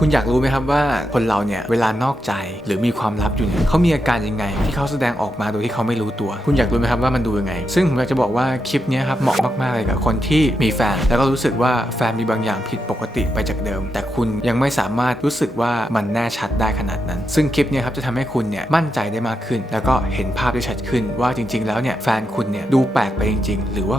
คุณอยากรู้ไหมครับว่าคนเราเนี่ยเวลานอกใจหรือมีความลับอยู่เนี่ยเขามีอาการยังไง ที่เขาแสดงออกมาโดยที่เขาไม่รู้ตัว คุณอยากรู้ไหมครับว่ามันดูยังไง ซึ่งผมอยากจะบอกว่าคลิปนี้ครับเหมาะมากๆเลยกับคนที่มีแฟน แล้วก็รู้สึกว่าแฟนมีบางอย่างผิดปกติไปจากเดิม แต่คุณยังไม่สามารถรู้สึกว่ามันแน่ชัดได้ขนาดนั้น ซึ่งคลิปนี้ครับจะทำให้คุณเนี่ยมั่นใจได้มากขึ้น แล้วก็เห็นภาพได้ชัดขึ้น ว่าจริง ๆ แล้วเนี่ยแฟนคุณเนี่ยดูแปลกไปจริง ๆ หรือว่า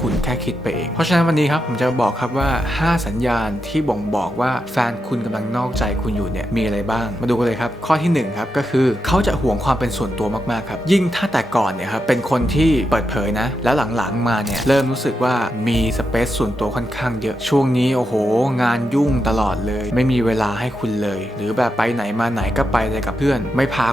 คุณแค่คิดไปเอง เพราะฉะนั้นวันนี้ครับผมจะบอกครับว่า 5 สัญญาณที่บ่งบอกว่าแฟนคุณกำลังนอกใจคุณอยู่เนี่ยมีอะไรบ้าง มาดูกันเลยครับ ข้อที่1ครับก็คือเขาจะห่วงความเป็นส่วนตัวมากๆครับ ยิ่งถ้าแต่ก่อนเนี่ยครับเป็นคนที่เปิดเผยนะ แล้วหลังๆมาเนี่ยเริ่มรู้สึกว่ามีสเปซส่วนตัวค่อนข้างเยอะ ช่วงนี้โอ้โห งานยุ่งตลอดเลย ไม่มีเวลาให้คุณเลย หรือแบบไปไหนมาไหนก็ไปแต่กับเพื่อน ไม่พา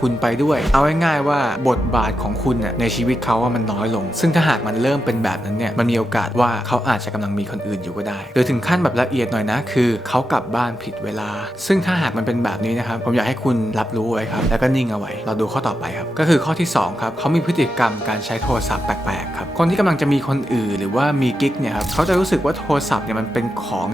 คุณไปด้วย เอาง่ายๆว่าบทบาทของคุณเนี่ยในชีวิตเขาว่ามันน้อยลง ซึ่งถ้าหากมันเริ่มเป็นแบบนั้นเนี่ยมันมีโอกาสว่าเขาอาจจะกำลังมีคนอื่นอยู่ก็ได้ หรือถึงขั้นแบบละเอียดหน่อยนะ คือเขากลับบ้านผิดเวลาซึ่งถ้าหากมันเป็นแบบนี้นะครับ ผมอยากให้คุณรับรู้ไว้ครับ แล้วก็นิ่งเอาไว้ เราดูข้อต่อไปครับ ก็คือข้อที่สองครับเขามีพฤติกรรมการใช้โทรศัพท์แปลกๆครับ คนที่กำลังจะมีคนอื่นหรือว่ามีกิ๊กเนี่ยครับเขาจะรู้สึกว่าโทรศัพท์เนี่ยมันเป็นของ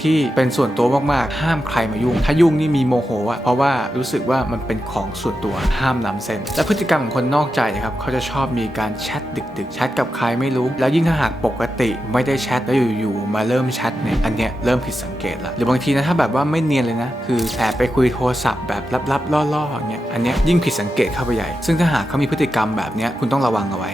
ที่เป็นส่วนตัวมากๆ ห้ามใครมายุ่ง ถ้ายุ่งนี่มีโมโหอะเพราะว่ารู้สึกว่ามันเป็นของส่วนตัวห้ามล้ำเส้น และพฤติกรรมของคนนอกใจนะครับเขาจะชอบมีการแชทดึกๆแชทกับใครไม่รู้ แล้วยิ่งถ้าหากปกติไม่ได้แชทแล้วอยู่ๆมาเริ่มแชทเนี่ยอันเนี้ยเริ่มผิดสังเกตละหรือบางทีนะถ้าแบบว่าไม่เนียนเลยนะ คือแอบไปคุยโทรศัพท์แบบลับๆล่อๆอย่างเงี้ยอันเนี้ยยิ่งผิดสังเกตเข้าไปใหญ่ ซึ่งถ้าหากเขามีพฤติกรรมแบบเนี้ยคุณต้องระวังเอาไว้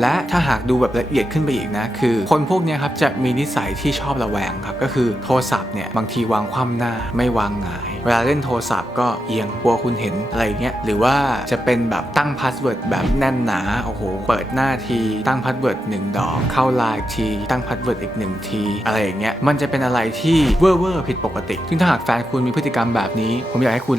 และถ้าหากดูแบบละเอียดขึ้นไปอีกนะ คือ คนพวกเนี้ยครับจะมีนิสัยที่ชอบระแวงครับ ก็คือโทรศัพท์เนี่ยบางทีวางคว่ำหน้าไม่วางหงาย เวลาเล่นโทรศัพท์ก็เอียงกลัวคุณเห็นอะไรเงี้ยหรือว่าจะเป็นแบบตั้งพาสเวิร์ดแบบแน่นหนาโอ้โหเปิดหน้าทีตั้งพาสเวิร์ดหนึ่งดอกเข้าไลน์ที ตั้งพาสเวิร์ดอีกหนึ่งที อะไรอย่างเงี้ยมันจะเป็นอะไรที่เวอร์เวอร์ผิดปกติซึ่งถ้าหากแฟนคุณมีพฤติกรรมแบบนี้ผมอยากให้คุณ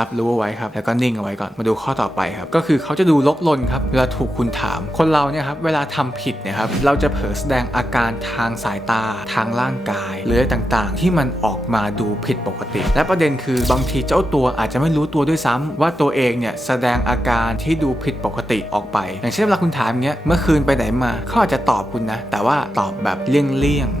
รับรู้เอาไว้ครับแล้วก็นิ่งเอาไว้ก่อนมาดูข้อต่อไปครับก็คือเขาจะดูลกลนครับเวลาถูกคุณถาม คนเราเนี่ยครับเวลาทำผิดเนี่ยครับเราจะเผลอแสดงอาการทางสายตา ทางร่างกายหรืออะไรต่างๆ ที่มันออกมาดูผิดปกติ และประเด็นคือบางทีเจ้าตัวอาจจะไม่รู้ตัวด้วยซ้ำว่าตัวเองเนี่ยแสดงอาการที่ดูผิดปกติออกไป อย่างเช่นเวลาคุณถามเงี้ยเมื่อคืนไปไหนมาเขาอาจจะตอบคุณนะ แต่ว่าตอบแบบเลี่ยงๆ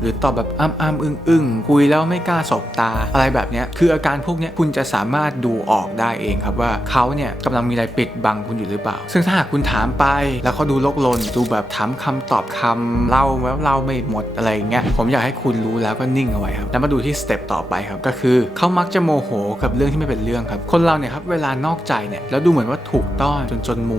หรือตอบแบบอ้ำๆอึ้งๆคุยแล้วไม่กล้าสบตาอะไรแบบเนี้ยคืออาการพวกเนี้ยคุณจะสามารถดูออกได้เองครับว่าเขาเนี่ยกำลังมีอะไรปิดบังคุณอยู่หรือเปล่า ซึ่งถ้าหากคุณถามไป แล้วเขาดูลกลนดูแบบถามคำตอบคำเล่าแล้วเล่าไม่หมดอะไรอย่างเงี้ยผมอยากให้คุณรู้แล้วก็นิ่งเอาไว้ครับแล้วมาดูที่สเต็ปต่อไปครับก็คือเขามักจะโมโหกับเรื่องที่ไม่เป็นเรื่องครับ คนเราเนี่ยครับเวลานอกใจเนี่ยแล้วดูเหมือนว่าถูกต้อนจนจนมุ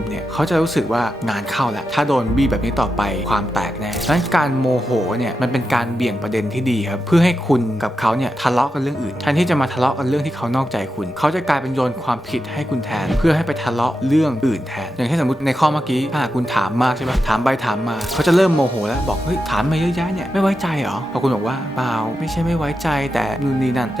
มเนี่ยเขาจะรู้สึกว่างานเข้าแล้วถ้าโดนบี้แบบนี้ต่อไปความแตกแน่ดังนั้นการโมโหเนี่ยมันเป็นการเบี่ยงประเด็นที่ดีครับเพื่อให้คุณกับเขาเนี่ยทะเลาะกันเรื่องอื่นแทนที่จะมาทะเลาะกันเรื่องที่เขานอกใจคุณเขาจะกลายเป็นโยนความผิดให้คุณแทน เพื่อให้ไปทะเลาะเรื่องอื่นแทน อย่างเช่นสมมติในข้อเมื่อกี้ถ้าคุณถามมากใช่ปะถามไปถามมา เขาจะเริ่มโมโหแล้วบอกเฮ้ยถามมาเยอะแยะเนี่ยไม่ไว้ใจเหรอพอคุณบอกว่าเปล่าไม่ใช่ไม่ไว้ใจแต่นู่นนี่นั่นจ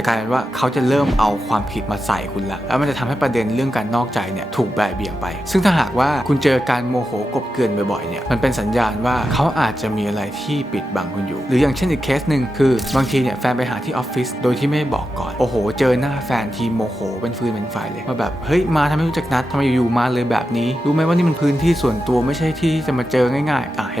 ะกลายเป็นว่าเขาจะเริ่มเอาความผิดมาใส่คุณละแล้วมันจะทำให้ประเด็นเรื่องการนอกใจเนี่ยถูกแบะเบี่ยงไป ซึ่งถ้าหากว่าคุณเจอการโมโหกบเกลื่อนบ่อยๆเนี่ยมันเป็นสัญญาณว่าเขาอาจจะมีอะไรที่ปิดบังคุณอยู่ หรืออย่างเช่นอีกเคสหนึ่งคือบางทีเนี่ยแฟนไปหาที่ออฟฟิศโดยที่ไม่บอกก่อนโอ้โห เจอหน้าแฟนทีโมโหโหเป็นฟืนเป็นไฟเลยว่าแบบเฮ้ยมาทำไมไม่รู้จักนัดทำไมอยู่ๆมาเลยแบบนี้ รู้ไหมว่านี่มันพื้นที่ส่วนตัวไม่ใช่ที่ที่จะมาเจอง่ายๆอะเห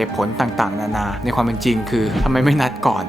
ตุผลต่างๆ นานา ในความเป็นจริงคือทำไมไม่นัดก่อน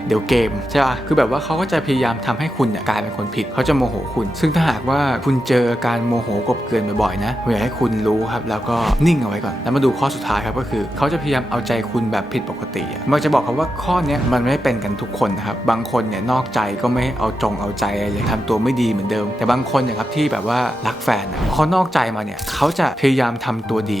เดี๋ยวเกมใช่ป่ะคือแบบว่าเขาก็จะพยายามทำให้คุณเนี่ยกลายเป็นคนผิดเขาจะโมโหคุณ ซึ่งถ้าหากว่าคุณเจอการโมโหกบเกินบ่อยๆนะผมอยากให้คุณรู้ครับแล้วก็นิ่งเอาไว้ก่อน แล้วมาดูข้อสุดท้ายครับก็คือเขาจะพยายามเอาใจคุณแบบผิดปกติอะมันจะบอกครับว่าข้อนี้มันไม่เป็นกันทุกคนนะครับบางคนเนี่ยนอกใจก็ไม่เอาจงเอาใจอะไรทำตัวไม่ดีเหมือนเดิม แต่บางคนเนี่ยครับที่แบบว่ารักแฟนอะเขานอกใจมาเนี่ยเขาจะพยายามทำตัวดี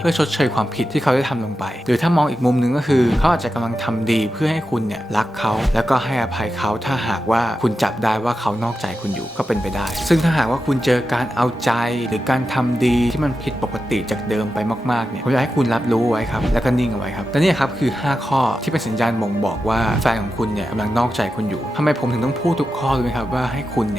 เพื่อชดเชยความผิดที่เขาได้ทำลงไป หรือถ้ามองอีกมุมหนึงก็คือเขาอาจจะกำลังทำดีเพื่อให้คุณเนี่ยรักเขา แล้วก็ให้อภัยเขาถ้าหากว่าคุณจับได้ว่าเขานอกใจคุณอยู่ก็เป็นไปได้ ซึ่งถ้าหากว่าคุณเจอการเอาใจหรือการทำดีที่มันผิดปกติจากเดิมไปมากๆเนี่ยผมอยากให้คุณรับรู้ไว้ครับแล้วก็นิ่งเอาไว้ครับและนี่ครับคือ 5 ข้อที่เป็นสัญญาณบ่งบอกว่าแฟนของคุณเนี่ยกำลังนอกใจคุณอยู่ทำไมผมถึงต้องพูดทุกข้อเลยครับว่าให้คุณเ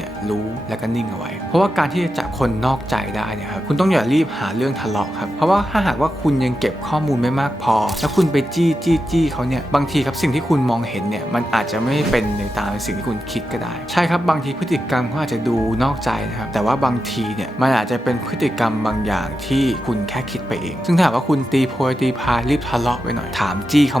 นี่ยรู้และก็นิ่งเอาไว้ เพราะว่าการที่จะจับคนนอกใจได้เนี่ยครับคุณต้องอย่ารีบหาเรื่องทะเลาะครับเพราะว่าถ้าหากว่าคุณยังเก็บข้อมูลไม่มากพอ แล้วคุณไปจี้จี้จี้เขาเนี่ยบางทีครับสิ่งที่คุณมองเห็นเนี่ยมันอาจจะไม่เป็นในตามสิ่งที่คุณคิดก็ได้ ใช่ครับบางทีพฤติกรรมเขาอาจจะดูนอกใจนะครับแต่ว่าบางทีเนี่ยมันอาจจะเป็นพฤติกรรมบางอย่างที่คุณแค่คิดไปเอง ซึ่งถ้าหากว่าคุณตีโพยตีพายรีบทะเลาะไปหน่อยถามจี้เขา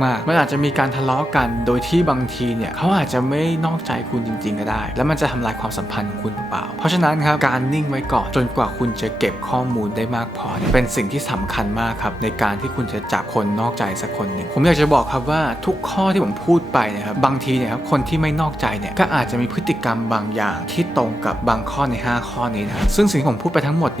มากๆ มันอาจจะมีการทะเลาะกัน โดยที่บางทีเนี่ยเขาอาจจะไม่นอกใจคุณจริง ๆ ก็ได้ แล้วมันจะทำลายความสัมพันธ์ของคุณเปล่าเพราะฉะนั้นครับการนิ่งไว้ก่อนจนกว่าคุณจะเก็บข้อมูลได้มากพอเนี่ยเป็นสิ่งที่สำคัญมากครับในการที่คุณจะจับคนนอกใจสักคนหนึ่งผมอยากจะบอกครับว่าทุกข้อที่ผมพูดไปเนะครับบางทีเนี่ยครับคนที่ไม่นอกใจเนี่ยก็อาจจะมีพฤติกรรมบางอย่างที่ตรงกับบางข้อใน 5 ข้อนี้นะครับซึ่งสิ่งที่ผมพูดไปทั้งหมดเ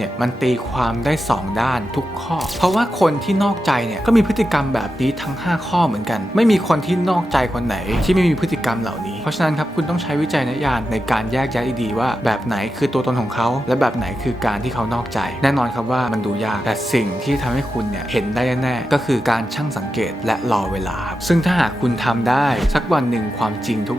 นี่ยมันตีความได้ 2 ด้านทุกข้อ เพราะว่าคนที่นอกใจเนี่ยก็มีพฤติกรรมแบบนี้ทั้ง 5 ข้อเหมือนกัน ไม่มีคนที่นอกใจคนไหน ที่ไม่มีพฤติกรรมเหล่านี้ เพราะฉะนั้นครับคุณต้องใช้วิจัยญาณในการแยกแยะดีๆว่า แบบไหนคือตัวตนของเขา และแบบไหนคือการที่เขานอกใจ แน่นอนครับว่ามันดูยากแต่สิ่งที่ทำให้คุณเนี่ยเห็นได้แน่ๆก็คือการชั่งสังเกตและรอเวลาครับซึ่งถ้าหากคุณทำได้สักวันหนึ่งความจริงทุก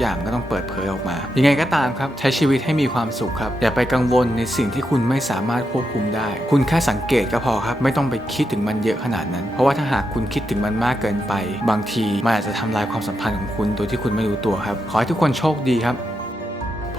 อย่างก็ต้องเปิดเผยออกมา ยังไงก็ตามครับ ใช้ชีวิตให้มีความสุขครับ อย่าไปกังวลในสิ่งที่คุณไม่สามารถควบคุมได้ คุณแค่สังเกตก็พอครับ ไม่ต้องไปคิดถึงมันเยอะขนาดนั้น เพราะว่าถ้าหากคุณคิดถึงมันมากเกินไป บางทีมันอาจจะทำลายความสัมพันธ์ของคุณโดยที่คุณไม่รู้ตัวครับ ขอให้ทุกคนโชคดีครับ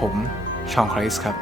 ผมชองคริสครับ